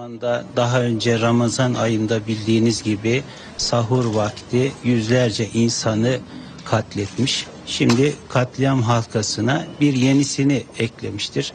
zamanda daha önce Ramazan ayında bildiğiniz gibi sahur vakti yüzlerce insanı katletmiş. Şimdi katliam halkasına bir yenisini eklemiştir.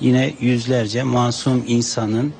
Yine yüzlerce masum insanın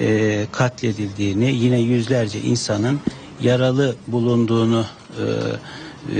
e, katledildiğini, yine yüzlerce insanın yaralı bulunduğunu e,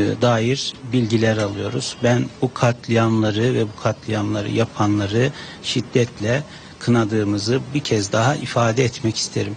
e, dair bilgiler alıyoruz. Ben bu katliamları ve bu katliamları yapanları şiddetle kınadığımızı bir kez daha ifade etmek isterim.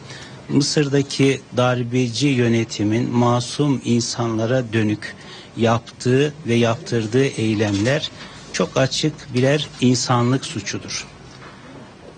Mısır'daki darbeci yönetimin masum insanlara dönük yaptığı ve yaptırdığı eylemler çok açık birer insanlık suçudur.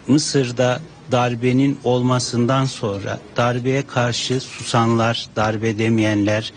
Mısır'da darbenin olmasından sonra darbeye karşı susanlar, darbe demeyenler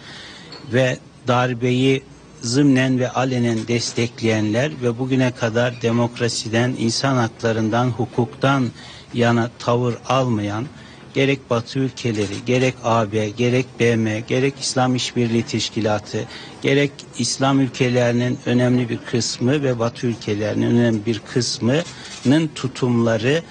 ve darbeyi zımnen ve alenen destekleyenler ve bugüne kadar demokrasiden, insan haklarından, hukuktan yana tavır almayan gerek Batı ülkeleri, gerek AB, gerek BM, gerek İslam İşbirliği Teşkilatı, gerek İslam ülkelerinin önemli bir kısmı ve Batı ülkelerinin önemli bir kısmının tutumları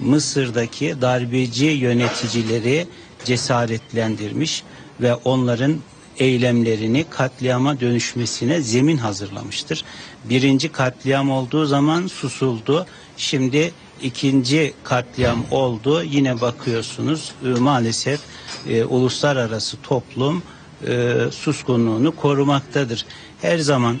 Mısır'daki darbeci yöneticileri cesaretlendirmiş ve onların eylemlerini katliama dönüşmesine zemin hazırlamıştır. Birinci katliam olduğu zaman susuldu. Şimdi ikinci katliam oldu. Yine bakıyorsunuz e, maalesef e, uluslararası toplum e, suskunluğunu korumaktadır. Her zaman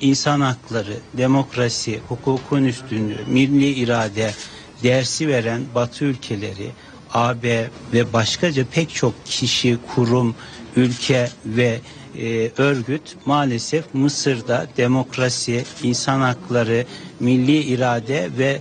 insan hakları, demokrasi, hukukun üstünlüğü, milli irade dersi veren Batı ülkeleri, AB ve başkaca pek çok kişi, kurum, ülke ve e, örgüt maalesef Mısır'da demokrasi, insan hakları, milli irade ve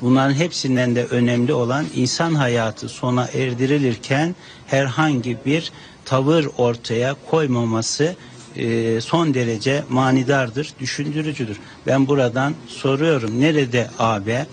bunların hepsinden de önemli olan insan hayatı sona erdirilirken herhangi bir tavır ortaya koymaması e, son derece manidardır, düşündürücüdür. Ben buradan soruyorum nerede AB,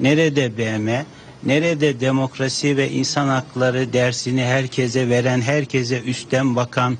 nerede BM, nerede demokrasi ve insan hakları dersini herkese veren, herkese üstten bakan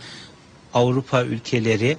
Avrupa ülkeleri,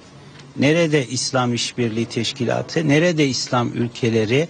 nerede İslam İşbirliği Teşkilatı, nerede İslam ülkeleri,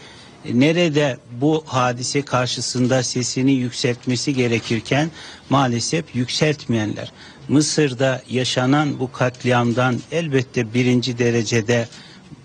nerede bu hadise karşısında sesini yükseltmesi gerekirken maalesef yükseltmeyenler. Mısır'da yaşanan bu katliamdan elbette birinci derecede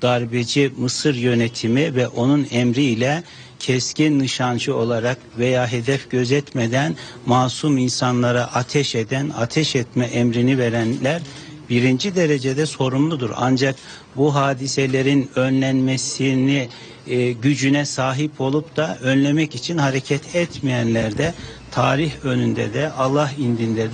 darbeci Mısır yönetimi ve onun emriyle keskin nişancı olarak veya hedef gözetmeden masum insanlara ateş eden, ateş etme emrini verenler birinci derecede sorumludur. Ancak bu hadiselerin önlenmesini e, gücüne sahip olup da önlemek için hareket etmeyenler de tarih önünde de Allah indinde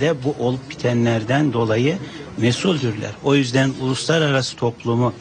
de bu olup bitenlerden dolayı mesuldürler. O yüzden uluslararası toplumu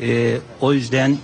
e, o yüzden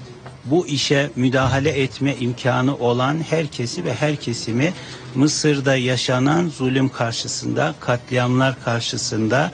bu işe müdahale etme imkanı olan herkesi ve her kesimi Mısır'da yaşanan zulüm karşısında, katliamlar karşısında,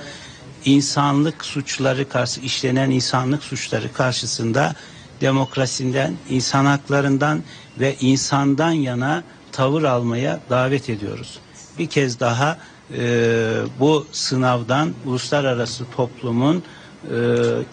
insanlık suçları karşı işlenen insanlık suçları karşısında demokrasinden, insan haklarından ve insandan yana tavır almaya davet ediyoruz. Bir kez daha e, bu sınavdan uluslararası toplumun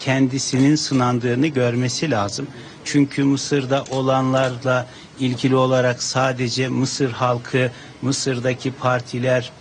kendisinin sınandığını görmesi lazım. Çünkü Mısır'da olanlarla ilgili olarak sadece Mısır halkı, Mısır'daki partiler,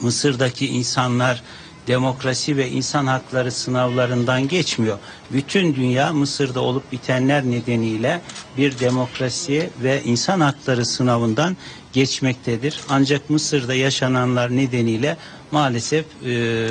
Mısır'daki insanlar demokrasi ve insan hakları sınavlarından geçmiyor. Bütün dünya Mısır'da olup bitenler nedeniyle bir demokrasi ve insan hakları sınavından geçmektedir. Ancak Mısır'da yaşananlar nedeniyle maalesef e,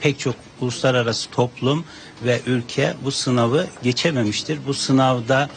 pek çok uluslararası toplum ve ülke bu sınavı geçememiştir. Bu sınavda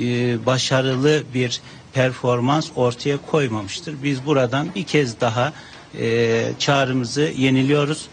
e, başarılı bir performans ortaya koymamıştır. Biz buradan bir kez daha e, çağrımızı yeniliyoruz.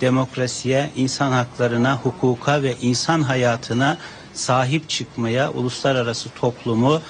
Demokrasiye, insan haklarına, hukuka ve insan hayatına sahip çıkmaya uluslararası toplumu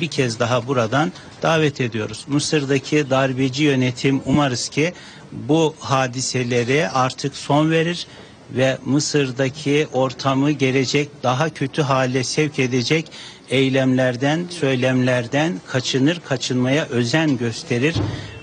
bir kez daha buradan davet ediyoruz. Mısır'daki darbeci yönetim umarız ki bu hadiselere artık son verir ve Mısır'daki ortamı gelecek daha kötü hale sevk edecek eylemlerden, söylemlerden kaçınır, kaçınmaya özen gösterir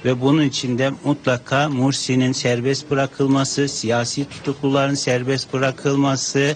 ve bunun içinde mutlaka Mursi'nin serbest bırakılması, siyasi tutukluların serbest bırakılması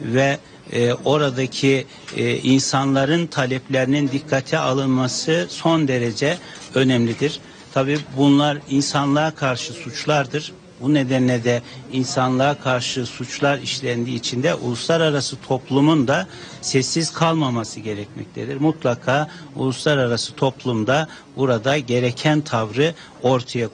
ve e, oradaki e, insanların taleplerinin dikkate alınması son derece önemlidir. Tabii bunlar insanlığa karşı suçlardır. Bu nedenle de insanlığa karşı suçlar işlendiği için de uluslararası toplumun da sessiz kalmaması gerekmektedir. Mutlaka uluslararası toplumda burada gereken tavrı ortaya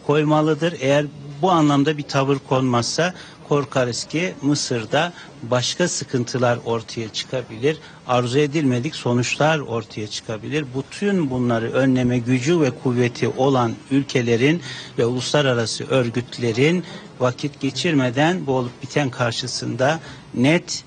koymalıdır. Eğer bu anlamda bir tavır konmazsa korkarız ki Mısır'da başka sıkıntılar ortaya çıkabilir. Arzu edilmedik sonuçlar ortaya çıkabilir. Bütün bunları önleme gücü ve kuvveti olan ülkelerin ve uluslararası örgütlerin vakit geçirmeden bu olup biten karşısında net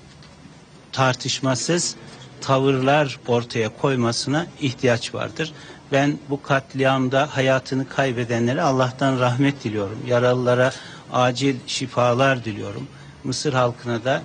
tartışmasız tavırlar ortaya koymasına ihtiyaç vardır. Ben bu katliamda hayatını kaybedenlere Allah'tan rahmet diliyorum. Yaralılara acil şifalar diliyorum. Mısır halkına da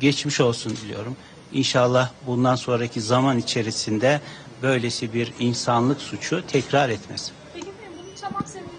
geçmiş olsun diliyorum. İnşallah bundan sonraki zaman içerisinde böylesi bir insanlık suçu tekrar etmez. Peki efendim bunun tam aksamını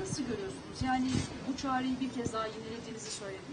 nasıl görüyorsunuz? Yani bu çağrıyı bir kez daha yenilediğinizi söylediniz.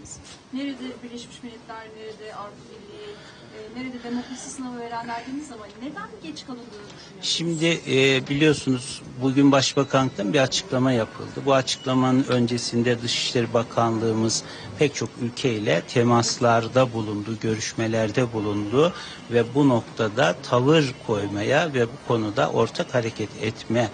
Nerede Birleşmiş Milletler, nerede Avrupa Birliği, e, nerede demokrasi sınavı verenler dediğiniz zaman neden geç kalındığını düşünüyorsunuz? Şimdi e, biliyorsunuz bugün Başbakanlıktan bir açıklama yapıldı. Bu açıklamanın öncesinde Dışişleri Bakanlığımız pek çok ülkeyle temaslarda bulundu, görüşmelerde bulundu ve bu noktada tavır koymaya ve bu konuda ortak hareket etmeye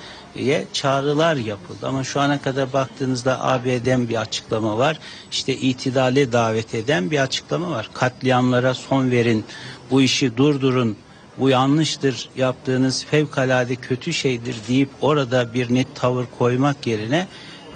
çağrılar yapıldı. Ama şu ana kadar baktığınızda AB'den bir açıklama var. İşte itidale davet eden bir açıklama var. Katliamlara son verin, bu işi durdurun, bu yanlıştır, yaptığınız fevkalade kötü şeydir deyip orada bir net tavır koymak yerine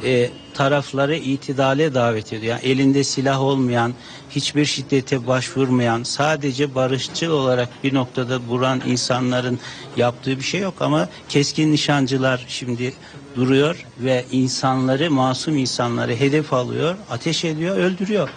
e, tarafları itidale davet ediyor. Yani elinde silah olmayan, hiçbir şiddete başvurmayan, sadece barışçıl olarak bir noktada vuran insanların yaptığı bir şey yok ama keskin nişancılar şimdi duruyor ve insanları, masum insanları hedef alıyor, ateş ediyor, öldürüyor.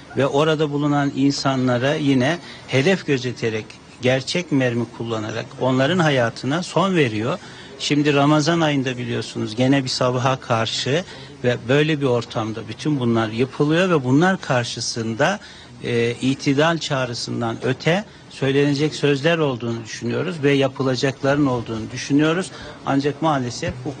Ve orada bulunan insanlara yine hedef gözeterek gerçek mermi kullanarak onların hayatına son veriyor. Şimdi Ramazan ayında biliyorsunuz gene bir sabaha karşı ve böyle bir ortamda bütün bunlar yapılıyor ve bunlar karşısında e, itidal çağrısından öte söylenecek sözler olduğunu düşünüyoruz ve yapılacakların olduğunu düşünüyoruz. Ancak maalesef bu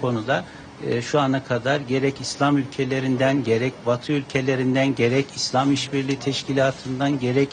konuda e, şu ana kadar gerek İslam ülkelerinden gerek Batı ülkelerinden gerek İslam İşbirliği Teşkilatı'ndan gerek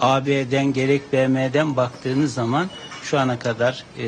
AB'den gerek BM'den baktığınız zaman şu ana kadar e,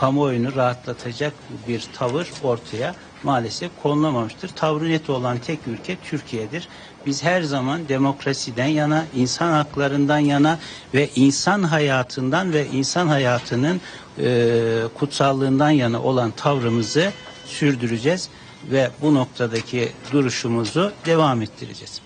kamuoyunu rahatlatacak bir tavır ortaya maalesef konulamamıştır. Tavrı net olan tek ülke Türkiye'dir. Biz her zaman demokrasiden yana, insan haklarından yana ve insan hayatından ve insan hayatının e, kutsallığından yana olan tavrımızı sürdüreceğiz ve bu noktadaki duruşumuzu devam ettireceğiz.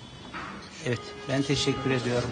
Evet, ben teşekkür ediyorum.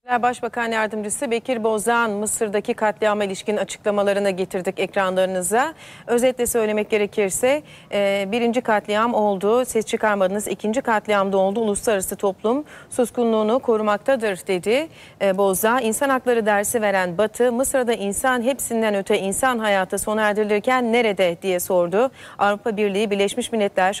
Başbakan Yardımcısı Bekir Bozdağ'ın Mısır'daki katliama ilişkin açıklamalarını getirdik ekranlarınıza. Özetle söylemek gerekirse e, birinci katliam oldu, ses çıkarmadınız. ikinci katliamda oldu. Uluslararası toplum suskunluğunu korumaktadır dedi e, Bozdağ. İnsan hakları dersi veren Batı, Mısır'da insan hepsinden öte insan hayatı sona erdirilirken nerede diye sordu. Avrupa Birliği, Birleşmiş Milletler,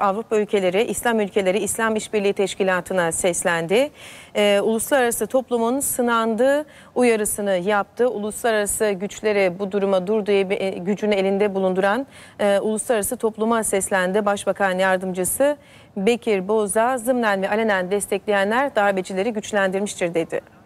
Avrupa ülkeleri, İslam ülkeleri, İslam İşbirliği Teşkilatı'na seslendi. E, uluslararası toplumun sınandığı uyarısını yaptı. Uluslararası güçleri bu duruma dur diye bir, e, gücünü elinde bulunduran e, uluslararası topluma seslendi. Başbakan Yardımcısı Bekir Bozdağ zımnen ve alenen destekleyenler darbecileri güçlendirmiştir dedi.